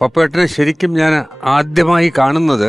പപ്പേട്ടനെ ശരിക്കും ഞാൻ ആദ്യമായി കാണുന്നത്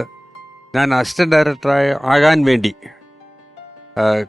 ഞാൻ അസിസ്റ്റന്റ് ഡയറക്ടറായ ആകാൻ വേണ്ടി.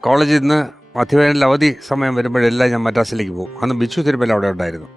കോളേജിൽ നിന്ന് മധ്യവേനൽ അവധി സമയം വരുമ്പോഴെല്ലാം ഞാൻ മദ്രാസിലേക്ക് പോകും. അന്ന് ബിച്ചു തിരുമല അവിടെ ഉണ്ടായിരുന്നു.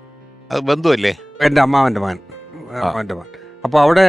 അത് ബന്ധുവല്ലേ? എന്റെ അമ്മാവന്റെ മകൻ അമ്മാവന്റെ മകൻ. അപ്പോൾ അവിടെ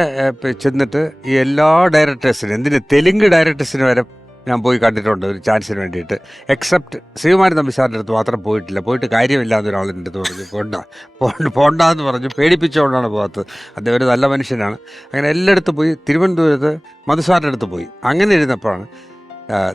ചെന്നിട്ട് ഈ എല്ലാ ഡയറക്ടേഴ്സിനും എന്തിന് തെലുങ്ക് ഡയറക്ടേഴ്സിന് വരെ ഞാൻ പോയി കണ്ടിട്ടുണ്ട് ഒരു ചാൻസിന് വേണ്ടിയിട്ട്. എക്സെപ്റ്റ് ശ്രീകുമാരൻ തമ്പി സാറിന്റെ അടുത്ത് മാത്രം പോയിട്ടില്ല. പോയിട്ട് കാര്യമില്ല ഒരാളിന്റെ അടുത്ത് പറഞ്ഞു പോണ്ട പോണ്ട പോണ്ട എന്ന് പറഞ്ഞു പേടിപ്പിച്ചുകൊണ്ടാണ് പോകാത്തത്. അദ്ദേഹം ഒരു നല്ല മനുഷ്യനാണ്. അങ്ങനെ എല്ലായിടത്തും പോയി തിരുവനന്തപുരത്ത് മധുസാറിന്റെ അടുത്ത് പോയി. അങ്ങനെ ഇരുന്നപ്പോഴാണ്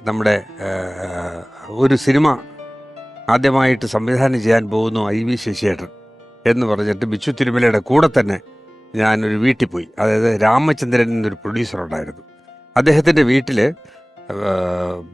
നമ്മുടെ ഒരു സിനിമ ആദ്യമായിട്ട് സംവിധാനം ചെയ്യാൻ പോകുന്നു ഐ വി ശശിയേട്ടൻ എന്ന് പറഞ്ഞിട്ട് ബിച്ചു തിരുമലയുടെ കൂടെ തന്നെ ഞാനൊരു വീട്ടിൽ പോയി. അതായത് രാമചന്ദ്രൻ എന്നൊരു പ്രൊഡ്യൂസർ ഉണ്ടായിരുന്നു. അദ്ദേഹത്തിന്റെ വീട്ടിൽ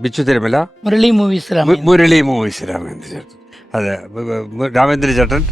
ബിച്ചു തിരുമല. മുരളി മൂവീസ് മുരളി മൂവീസ് രാമേന്ദ്ര ചേട്ടൻ. അതെ രാമേന്ദ്ര ചേട്ടൻ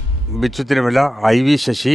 ബിച്ചു തിരുമല ഐ വി ശശി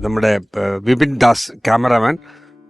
നമ്മുടെ വിപിൻ ദാസ് ക്യാമറാമാൻ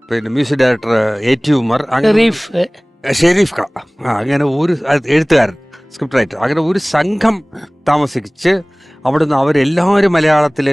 പിന്നെ music director A T Umar Sharif Sharif ആ, അങ്ങനെ ഒരു എഴുത്തുകാരൻ സ്ക്രിപ്റ്റ് റൈറ്റർ അങ്ങനെ ഒരു സംഘം താമസിച്ച് അവിടുന്ന് അവരെല്ലാവരും മലയാളത്തിൽ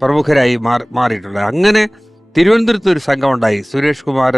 പ്രമുഖരായി മാറി മാറിയിട്ടുണ്ട്. അങ്ങനെ തിരുവനന്തപുരത്ത് ഒരു സംഘം ഉണ്ടായി സുരേഷ് കുമാർ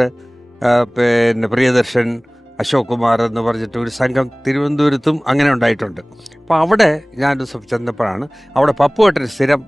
പിന്നെ പ്രിയദർശൻ അശോക് കുമാർ എന്ന് പറഞ്ഞിട്ട് ഒരു സംഘം തിരുവനന്തപുരത്തും അങ്ങനെ ഉണ്ടായിട്ടുണ്ട്. അപ്പോൾ അവിടെ ഞാൻ ചെന്നപ്പോഴാണ് അവിടെ പപ്പുവേട്ടൻ സ്ഥിരം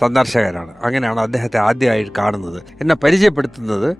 സന്ദർശകരാണ് അങ്ങനെയാണ് അദ്ദേഹത്തെ ആദ്യമായി കാണുന്നത്. എന്നെ പരിചയപ്പെടുത്തുന്നത്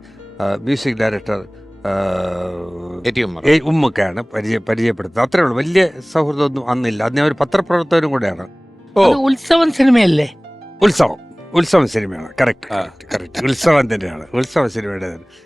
മ്യൂസിക് ഡയറക്ടർ ഉമ്മക്കാണ് പരിചയ പരിചയപ്പെടുത്തുന്നത്. അത്രേ ഉള്ളൂ. വലിയ സൗഹൃദമൊന്നും അന്നില്ല. അന്ന് ഞാൻ ഒരു പത്രപ്രവർത്തകനും കൂടെയാണ്. ഓ. അത് ഉത്സവം സിനിമയല്ലേ? ഉത്സവം. ഉത്സവം സിനിമയാണ്. കറക്റ്റ്. കറക്റ്റ് ഉത്സവം തന്നെയാണ്. ഉത്സവ സിനിമയുടെ തന്നെ